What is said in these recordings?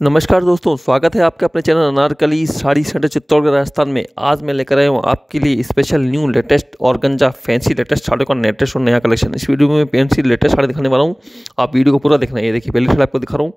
नमस्कार दोस्तों, स्वागत है आपके अपने चैनल अनारकली, साड़ी सेंटर चित्तौड़गढ़ राजस्थान में। आज मैं लेकर आया हूँ आपके लिए स्पेशल न्यू लेटेस्ट और गंजा फैंसी लेटेस्ट साड़ियों का लेटेस्ट और नया कलेक्शन इस वीडियो में फैंसी लेटेस्ट साड़ी दिखाने वाला हूँ। आप वीडियो को पूरा देखना। ये देखिए, पहली साड़ी आपको दिखा रहा हूँ।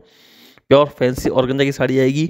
प्योर फैंसी और की साड़ी आएगी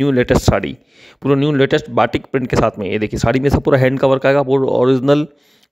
न्यू लेटेस्ट साड़ी। पूरा न्यू लेटेस्ट बाटिक प्रिंट के साथ में। ये देखिए, साड़ी में सब पूरा हैंड का वर्क आएगा। पूरा ओरिजिनल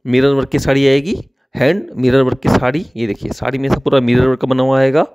मिरर वर्क की साड़ी आएगी। हैंड मिरर वर्क की साड़ी। ये देखिए, साड़ी में सब पूरा मिरर वर्क बना हुआ आएगा।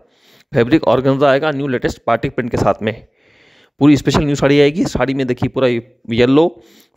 फैब्रिक ऑर्गेन्जा आएगा न्यू लेटेस्ट पार्टी प्रिंट के साथ में। पूरी स्पेशल न्यू साड़ी आएगी। साड़ी में देखिए पूरा येलो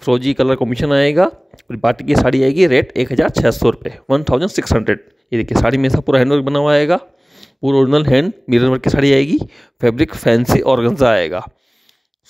फ्रोजी कलर कॉम्बिनेशन आएगा। पूरी पार्टी की साड़ी आएगी रेट एक हज़ार छः सौ रुपये वन थाउज़ेंड सिक्स हंड्रेड ये देखिए, साड़ी में सब पूरा हैंडवर्क बना हुआ आएगा। पूरा ओरिजिनल हैंड मिरर वर्क की साड़ी आएगी। फैब्रिक फैंसी ऑर्गेन्जा आएगा।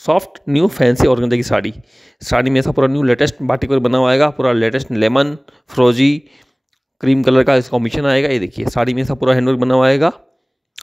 सॉफ्ट न्यू फैंसी ऑर्गेन्जा की साड़ी। साड़ी में ऐसा पूरा न्यू लेटेस्ट बाटिक वर्क बना हुआ आएगा। पूरा लेटेस्ट लेमन फ्रोजी क्रीम कलर का इस कॉम्बिनेशन आएगा। ये देखिए, साड़ी में ऐसा पूरा हैंडवर्क बना हुआ आएगा।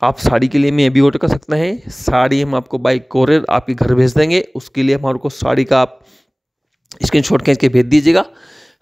आप साड़ी के लिए मैं भी ऑर्डर कर सकते हैं। साड़ी हम आपको बाई कोरियर आपके घर भेज देंगे। उसके लिए हमारे को साड़ी का आप स्क्रीन शॉट खींच के भेज दीजिएगा।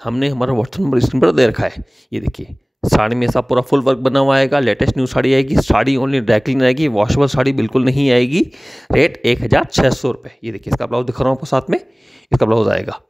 हमने हमारा व्हाट्सअप नंबर स्क्रीन पर दे रखा है। ये देखिए, साड़ी में सब पूरा फुल वर्क बना हुआ आएगा। लेटेस्ट न्यू साड़ी आएगी। साड़ी ओनली ड्राइक्लिन आएगी वॉशबल साड़ी बिल्कुल नहीं आएगी। रेट एक हज़ार छः सौ रुपये ये देखिए, इसका ब्लाउज दिखा रहा हूँ आपको साथ में। इसका ब्लाउज आएगा।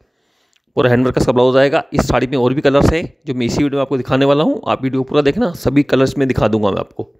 पूरा हैंड वर्क का ब्लाउज आएगा। इस साड़ी में और भी कलर्स हैं, जो मैं इसी वीडियो में आपको दिखाने वाला हूँ। आप वीडियो पूरा देखना। सभी कलर्स में दिखा दूँगा मैं आपको।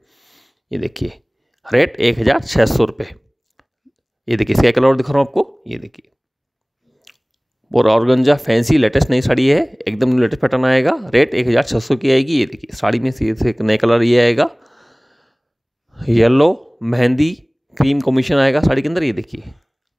ये देखिए रेट एक हज़ार छः सौ रुपये ये देखिए, इसका कलर दिखा रहा हूँ आपको, ये देखिए। और ऑर्गंजा फैंसी लेटेस्ट नई साड़ी है, एकदम लेटेस्ट पैटर्न आएगा रेट एक हज़ार छः सौ की आएगी, ये देखिए, साड़ी में से एक नया कलर ये आएगा। येलो मेहंदी क्रीम कॉम्बिनेशन आएगा साड़ी के अंदर, ये देखिए।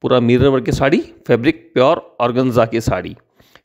पूरा मिरर वर्क की साड़ी फैब्रिक प्योर ऑर्गेन्जा की साड़ी।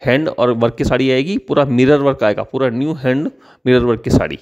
हैंड और वर्क की साड़ी आएगी, पूरा मिरर वर्क आएगा, पूरा न्यू हैंड मिरर वर्क की साड़ी।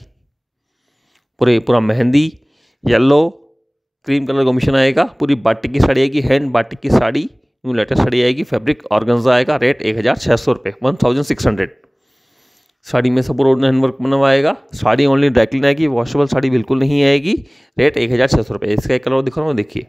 पूरे, पूरा mehndi yellow cream colour combination आएगा, पूरी बाटिक की साड़ी आएगी हैंड बाटिक की साड़ी न्यू लेटेस्ट साड़ी आएगी फैब्रिक ऑर्गेन्जा आएगा रेट एक हज़ार छः सौ रुपये one thousand six hundred sari में सब रोड हैंडवर्क बना हुआ आएगा साड़ी ओनली ड्राइक्लिन आएगी वॉशेबल साड़ी बिल्कुल नहीं आएगी रेट एक हज़ार छः सौ रुपये इसका एक कलर दिख रहा हूँ देखिए।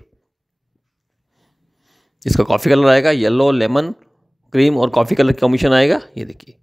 इसका कॉफ़ी कलर आएगा येलो लेमन क्रीम और कॉफ़ी कलर कॉम्बिनेशन आएगा, ये देखिए।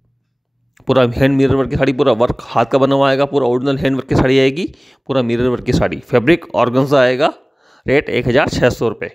पूरा हैंड मिरर वर्क की साड़ी, पूरा वर्क हाथ का बना हुआ आएगा, पूरा ओरिजिनल हैंड वर्क की साड़ी आएगी, पूरा मिरर वर्क की साड़ी। फैब्रिक ऑर्गेन्जा आएगा रेट एक हज़ार छः सौ रुपये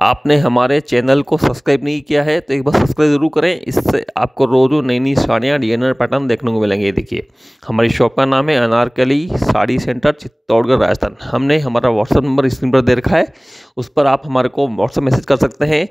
आपने हमारे चैनल को सब्सक्राइब नहीं किया है तो एक बार सब्सक्राइब ज़रूर करें, इससे आपको रोज़ नई नई साड़ियाँ डिज़ाइनर पैटर्न देखने को मिलेंगे। देखिए, हमारी शॉप का नाम है अनारकली साड़ी सेंटर चित्तौड़गढ़, राजस्थान। हमने हमारा व्हाट्सअप नंबर स्क्रीन पर दे रखा है, उस पर आप हमारे को व्हाट्सअप मैसेज कर सकते हैं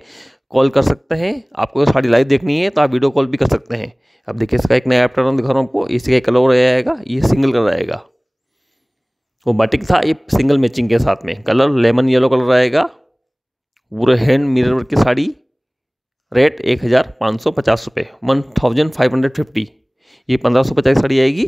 कॉल कर सकते हैं। आपको साड़ी लाइव देखनी है तो आप वीडियो कॉल भी कर सकते हैं। अब देखिए, इसका एक नया पैटर्न दिखा रहा हूँ आपको। इसका एक कलर आएगा ये सिंगल कलर आएगा। वो बटिक था, ये सिंगल मैचिंग के साथ में। कलर लेमन येलो कलर आएगा। पूरे हैंड मिरर वर्क की साड़ी रेट एक हज़ार पाँच सौ पचास रुपये one thousand five hundred fifty ये पंद्रह सौ पचास साड़ी आएगी।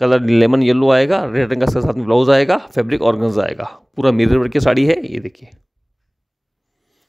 कलर लेमन येलो आएगा रेड रंग का साथ में ब्लाउज आएगा फैब्रिक ऑर्गन्स आएगा। पूरा मिरर वर्क की साड़ी है, ये देखिए।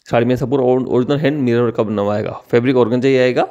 साड़ी में सब पूरा ओरिजिनल हैंड मिरर वर्क का बना हुआ आएगा फैब्रिक ऑर्गन ही आएगा।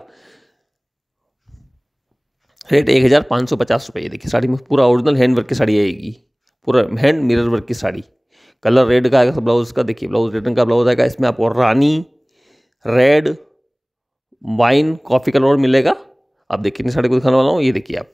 रेट एक हज़ार पाँच सौ पचास रुपये। देखिए, साड़ी में पूरा ओरिजिनल हैंड वर्क की साड़ी आएगी। पूरा हैंड मिरर वर्क की साड़ी। कलर रेड का आएगा ब्लाउज का। देखिए ब्लाउज रेड रंग का ब्लाउज आएगा। इसमें आपको रानी रेड वाइन कॉफ़ी कलर मिलेगा। आप देखिए, इतनी साड़ी को दिखाने वाला हूँ। ये देखिए आप।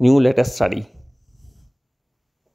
New latest sari.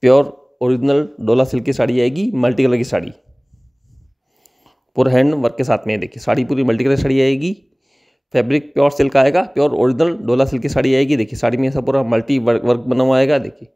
Pure original डोला सिल्क की साड़ी आएगी मल्टी कलर की साड़ी। पूरा हैंड वर्क के साथ में देखिए, साड़ी पूरी मल्टी कलर साड़ी आएगी। फैब्रिक प्योर सिल्क आएगा, प्योर ओरिजिनल डोला सिल्क की साड़ी आएगी। देखिए, साड़ी में ऐसा पूरा मल्टी वर्क वर्क बना हुआ आएगा, देखिए।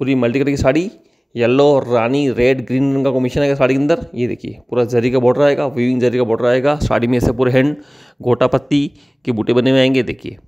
पूरी मल्टी कलर की साड़ी येलो रानी रेड ग्रीन रंग का कॉम्बिनेशन आएगा साड़ी के अंदर। ये देखिए, पूरा जरी का बॉर्डर आएगा वीविंग जरी का बॉर्डर आएगा। साड़ी में ऐसे पूरे हैंड गोटा पत्ती के बूटे बने हुए आएँगे, देखिए।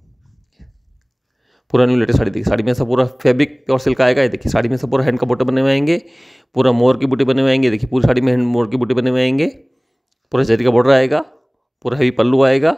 पूरा न्यू लेटेस्ट साड़ी, देखिए, साड़ी में ऐसा पूरा फैब्रिक प्योर सिल्क आएगा, ये देखिए, साड़ी में ऐसा पूरा हैंड का बोटे बने हुए आएँगे। पूरा मोर के बूटे बने हुए आएँगे, देखिए, पूरी साड़ी में हैंड मोर के बूटे बने हुए आएँगे। पूरा जरी का बॉर्डर आएगा, पूरा हैवी पल्लू आएगा।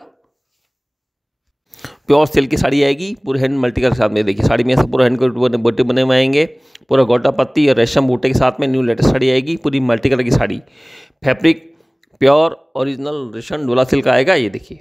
प्योर सिल्क की साड़ी आएगी, पूरे हैंड मल्टी कलर के साथ में। देखिए, साड़ी में ऐसा पूरा हैंड के बूटे बने हुए आएँगे। पूरा गोटा पत्ती और रेशम बूटे के साथ में न्यू लेटेस्ट साड़ी आएगी, पूरी मल्टी कलर की साड़ी। फैब्रिक प्योर ओरिजिनल रेशम डोला सिल्क आएगा। ये देखिए,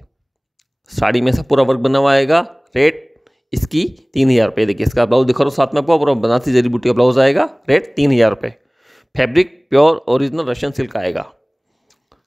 साड़ी में सब पूरा वर्क बना हुआ आएगा। रेट इसकी तीन हज़ार रुपये देखिए, इसका ब्लाउज दिखा रहा हूँ साथ में आपको, पूरा बनाती जरी बूटी का ब्लाउज आएगा। रेट तीन हज़ार रुपये fabric pure original Russian silk आएगा।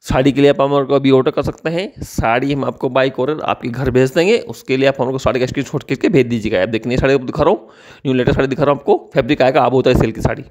साड़ी के लिए आप हमारे को अभी ऑर्डर कर सकते हैं। साड़ी हम आपको बाई कोरियर आपके घर भेज देंगे। उसके लिए आप हमारे को साड़ी का स्क्रीन छोट करके भेज दीजिएगा। आप देखिए, साड़ी दिखा रहा हूँ न्यू लेटेस्ट साड़ी दिखा रहा हूँ आपको। फैब्रिक आएगा आप होता है सिल्क की sari.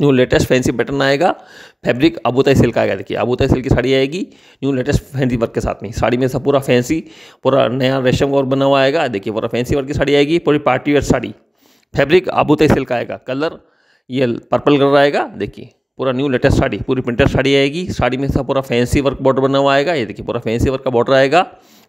New latest fancy pattern आएगा फैब्रिक अबूताई सिल्क आएगा। देखिए अबूताई सिल्क की साड़ी आएगी न्यू लेटेस्ट फैंसी वर्क के साथ में। साड़ी में सब पूरा फैंसी पूरा नया रेशम और बना हुआ आएगा। देखिए, पूरा फैंसी वर्क की साड़ी आएगी, पूरी पार्टी वेयर साड़ी। फैब्रिक अबूताई सिल्क आएगा। कलर ये पर्पल कलर आएगा। देखिए पूरा न्यू लेटेस्ट साड़ी, पूरी प्रिंटेड साड़ी आएगी। साड़ी में सब पूरा फैंसी वर्क बॉर्डर बना हुआ आएगा। ये देखिए, पूरा फैंसी वर्क का बॉर्डर आएगा।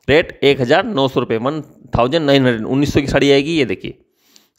रेट एक हज़ार नौ सौ रुपये वन थाउज़ेंड नाइन हंड्रेड उन्नीस सौ की साड़ी आएगी, ये देखिए।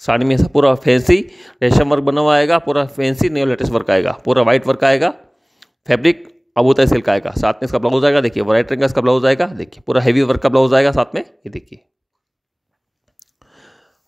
साड़ी में सब पूरा फैंसी रेशम वर्क बना हुआ आएगा, पूरा फैंसी न्यू लेटेस्ट वर्क आएगा, पूरा वाइट वर्क आएगा। फैब्रिक अबूता सिल्क आएगा। साथ में इसका ब्लाउज आएगा, देखिए वाइट रंग का इसका ब्लाउज आएगा, देखिए, पूरा हैवी वर्क का ब्लाउज आएगा साथ में, ये देखिए।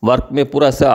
वर्क में पूरा सा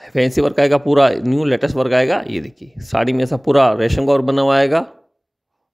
फैंसी वर्क आएगा, पूरा न्यू लेटेस्ट वर्क आएगा, ये देखिए। साड़ी में ऐसा पूरा रेशम का और बना हुआ आएगा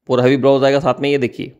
पूरा हैवी ब्लाउज आएगा, साथ में ये देखिए।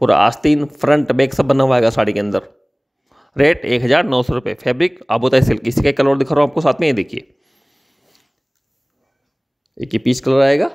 पूरा आस्तीन फ्रंट बैक सब बना हुआ आएगा साड़ी के अंदर। रेट एक हज़ार नौ सौ रुपये फैब्रिक आबोता सिल्क इसी का कलर दिखा रहा हूँ आपको, साथ में ये देखिए। एक ये पीच कलर आएगा।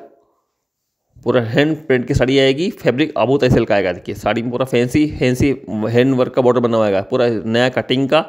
पूरा हैंड प्रिंट की साड़ी आएगी। फैब्रिक आबोता सिल्क आएगा, देखिए। साड़ी में पूरा फैंसी फैंसी हैंड वर्क का बॉर्डर बना हुआ आएगा पूरा नया कटिंग का,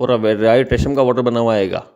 पूरा राइट रेशम का बॉर्डर बना हुआ आएगा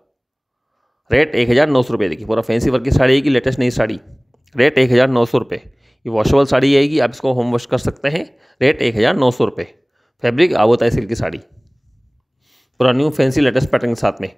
रेट एक हज़ार नौ सौ रुपये, देखिए, पूरा फैंसी वर्क की साड़ी आएगी, लेटेस्ट नई साड़ी। रेट एक हज़ार नौ सौ रुपये। ये वॉशेबल साड़ी आएगी, आप इसको होम वॉश कर सकते हैं। रेट एक हज़ार नौ सौ रुपये। फैब्रिक आवता है सिल्क की साड़ी। पूरा न्यू फैंसी लेटेस्ट पैटर्न के साथ में।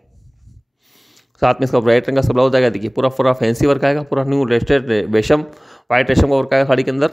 साथ में इसका ब्राइट रंग का सब ब्लाउज आएगा देखिए, पूरा पूरा फैंसी वर्क आएगा, पूरा न्यू रेस्टेड रेशम वाइट रेशम का वर्क आएगा साड़ी के अंदर।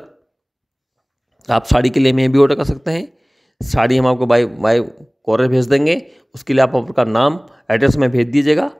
आप साड़ी के लिए में भी ऑर्डर कर सकते हैं। साड़ी हम आपको बाई बाई कोरियर भेज देंगे। उसके लिए आप आपका नाम एड्रेस में भेज दीजिएगा।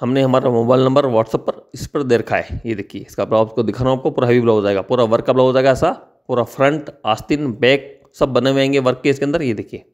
हमने हमारा मोबाइल नंबर व्हाट्सअप पर इस पर दे रखा है। ये देखिए, इसका ब्लाउज को दिखा रहा हूँ आपको पूरा हैवी ब्लाउज आएगा। पूरा वर्क का ब्लाउज आएगा ऐसा। पूरा फ्रंट आस्तीन बैक सब बने हुए आएँगे वर्क के इसके अंदर। ये देखिए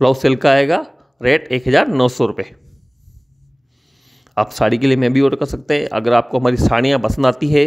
ब्लाउज सिल्क का आएगा। रेट एक हज़ार नौ सौ रुपये आप साड़ी के लिए मैं भी ऑर्डर कर सकते हैं। अगर आपको हमारी साड़ियाँ पसंद आती है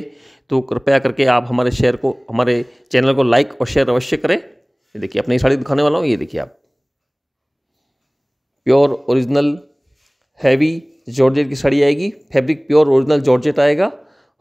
तो कृपया करके आप हमारे शेयर को, हमारे चैनल को लाइक और शेयर अवश्य करें। ये देखिए, अपनी साड़ी दिखाने वाला हूँ। ये देखिए आप। प्योर ओरिजिनल हैवी जॉर्जेट की साड़ी आएगी, फैब्रिक प्योर ओरिजिनल जॉर्जेट आएगा।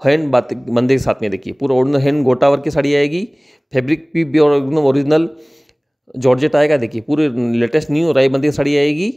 हैंड बात बंदे के साथ में देखिए, पूरा ओरिजिनल हैंड गोटावर की साड़ी आएगी, फैब्रिक भी प्योर एकदम ओरिजिनल जॉर्जेट आएगा। देखिए, पूरे लेटेस्ट न्यू राई बंदी की साड़ी आएगी,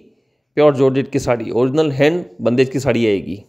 प्योर जॉर्जेट की साड़ी, ओरिजिनल हैंड बंदेज की साड़ी आएगी।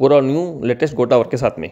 पूरा न्यू लेटेस्ट गोटा वर्क के साथ में।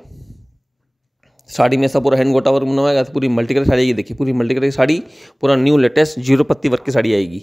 साड़ी में सब पूरा हैंड गोटा वर्क हुआ पूरी मल्टी कलर साड़ी आएगी। देखिए, पूरी मल्टी कलर की साड़ी, पूरा न्यू लेटेस्ट ज़ीरो पत्ती वर्क की साड़ी आएगी।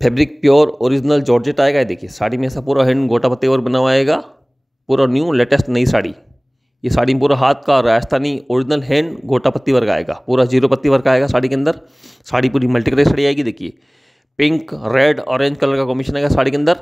फैब्रिक प्योर ओरिजिनल जॉर्जेट आएगा देखिए, साड़ी में ऐसा पूरा हैंड गोटा पत्ते और बना हुआ आएगा पूरा न्यू लेटेस्ट नई साड़ी। ये साड़ी में पूरा हाथ का राजस्थानी ओरिजिनल हैंड गोटा पत्ती वर्क आएगा, पूरा ज़ीरो पत्ती वर्क आएगा साड़ी के अंदर। साड़ी पूरी मल्टी कलर साड़ी आएगी, देखिए पिंक रेड ऑरेंज कलर का कॉम्बिनेशन आएगा साड़ी के अंदर।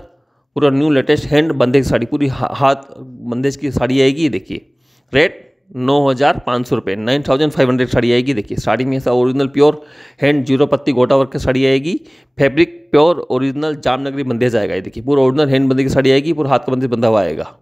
पूरा new latest hand bandhej sari, पूरी हाथ बंदेज की साड़ी आएगी देखिए रेट नौ हज़ार पाँच सौ रुपये। Nine thousand five hundred sari आएगी। देखिए, साड़ी में ऐसा ओरिजिनल प्योर हैंड ज़ीरो पत्ती गोटा वर्क की साड़ी आएगी। Fabric pure original Jamnagari bandhej आएगा ये देखिए, पूरा ओरिजिनल हैंड बंदे की साड़ी आएगी, पूरा हाथ का बंदेज बंधा हुआ आएगा।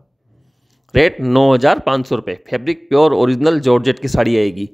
रेट नौ हज़ार पाँच सौ रुपये। फैब्रिक प्योर ओरिजिनल जॉर्जेट की साड़ी आएगी।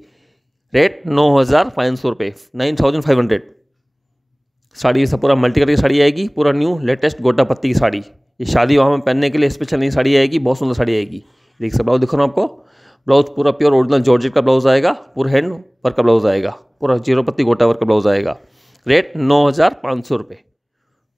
रेट नौ हज़ार पाँच सौ रुपये। Nine thousand five hundred. Sari सब पूरा मल्टी कलर की साड़ी आएगी, पूरा न्यू लेटेस्ट गोटा पत्ती की साड़ी। ये शादी वहाँ में पहनने के लिए स्पेशल नई साड़ी आएगी, बहुत सुंदर साड़ी आएगी। देख सब दिखा रहा हूँ आपको। ब्लाउज पूरा प्योर ओरिजिनल जॉर्जेट का ब्लाउज आएगा, पूरा हैंड वर्क का ब्लाउज आएगा, पूरा ज़ीरो पत्ती गोटा वर्क का ब्लाउज आएगा। रेट नौ हज़ार पाँच सौ रुपये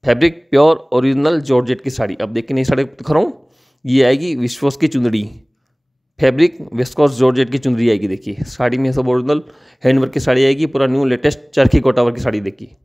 फैब्रिक प्योर ओरिजिनल जॉर्जेट की साड़ी। अब देखिए नहीं साड़ी दिखा रहा हूँ, ये आएगी विश्वस की चुंदड़ी फैब्रिक वेस्कॉस जॉर्जेट की चुंदड़ी आएगी, देखिए। साड़ी में सब ओरिजिनल हैंड वर्क की साड़ी आएगी, पूरा न्यू लेटेस्ट चरखी गोटा वर्क की साड़ी, देखिए।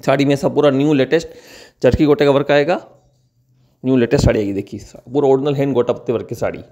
साड़ी में सब पूरा न्यू लेटेस्ट चरखी गोटे का वर्क आएगा, न्यू लेटेस्ट साड़ी आएगी, देखिए। पूरा ओरिजिनल हैंड गोटा पत्ते वर्क की साड़ी।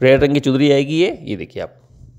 रेड रंग की चुदरी आएगी ये। ये देखिए आप,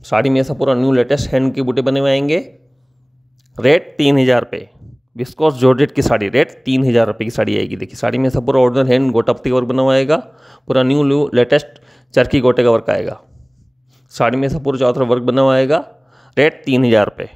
साड़ी में ऐसा पूरा न्यू लेटेस्ट हैंड के बूटे बने हुए आएँगे। रेट तीन हज़ार रुपये विस्कॉस जॉर्जेट की साड़ी रेट तीन हज़ार रुपये की साड़ी आएगी। देखिए, साड़ी में ऐसा पूरा ऑर्डर हैंड गोटा पत्ती का वर्क बना हुआ आएगा। पूरा न्यू न्यू लेटेस्ट चरखी गोटे का वर्क आएगा। साड़ी में ऐसा पूरा तरफ़ वर्क बना हुआ आएगा। रेट तीन हज़ार रुपये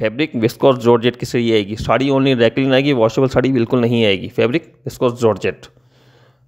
फैब्रिक विस्कॉस जॉर्जेट की साड़ी आएगी। साड़ी ओनली रैकलिन आएगी वॉशेबल साड़ी बिल्कुल नहीं आएगी। Fabric viscose georgette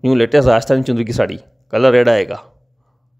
new latest Rajasthani चुंदरी की साड़ी कलर रेड आएगा।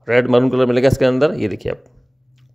रेड मरून कलर मिलेगा इसके अंदर। ये देखिए आप,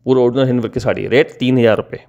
पूरा ओरिजिनल हैंडवर्क की साड़ी रेट तीन हज़ार रुपये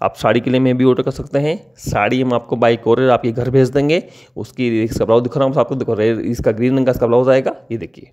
आप साड़ी के लिए मैं भी ऑर्डर कर सकते हैं। साड़ी हम आपको बाई कोरियर आपके घर भेज देंगे। उसकी इसका ब्लाउज दिखा रहा हूँ आपको, देखो रेड इसका ग्रीन रंग का इसका ब्लाउज आएगा। ये देखिए।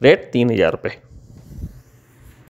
रेट तीन हज़ार रुपये